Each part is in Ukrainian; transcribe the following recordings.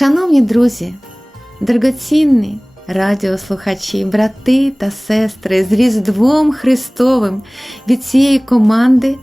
Шановні друзі, дорогоцінні радіослухачі, брати та сестри з Різдвом Христовим від цієї команди.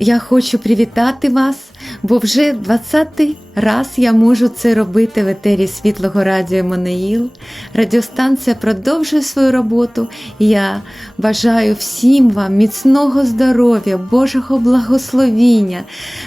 Я хочу привітати вас, бо вже 20-й раз я можу це робити в етері Світлого Радіо Монеїл. Радіостанція продовжує свою роботу. Я бажаю всім вам міцного здоров'я, Божого благословіння.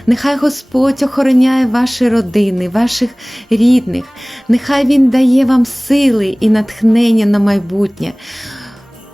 Нехай Господь охороняє ваші родини, ваших рідних. Нехай Він дає вам сили і натхнення на майбутнє.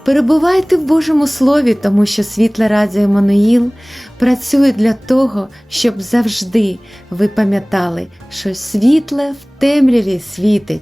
Перебувайте в Божому Слові, тому що світле радіо Еммануїл працює для того, щоб завжди ви пам'ятали, що світле в темряві світить,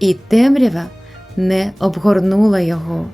і темрява не обгорнула його.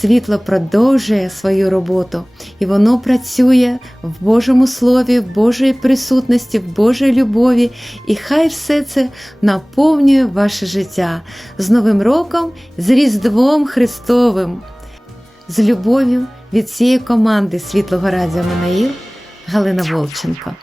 Світло продовжує свою роботу, і воно працює в Божому Слові, в Божої присутності, в Божій любові, і хай все це наповнює ваше життя з Новим роком, з Різдвом Христовим з любов'ю від цієї команди Світлого Радіо Манаїл Галина Волченко.